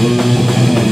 Música